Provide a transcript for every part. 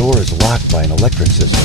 door is locked by an electric system.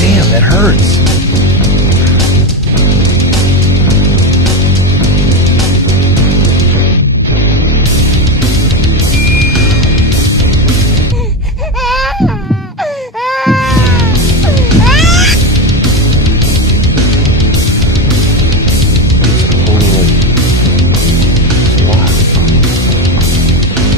Damn, that hurts.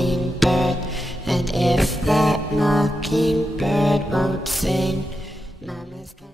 mockingbird. And if that mockingbird won't sing, Mama's gonna.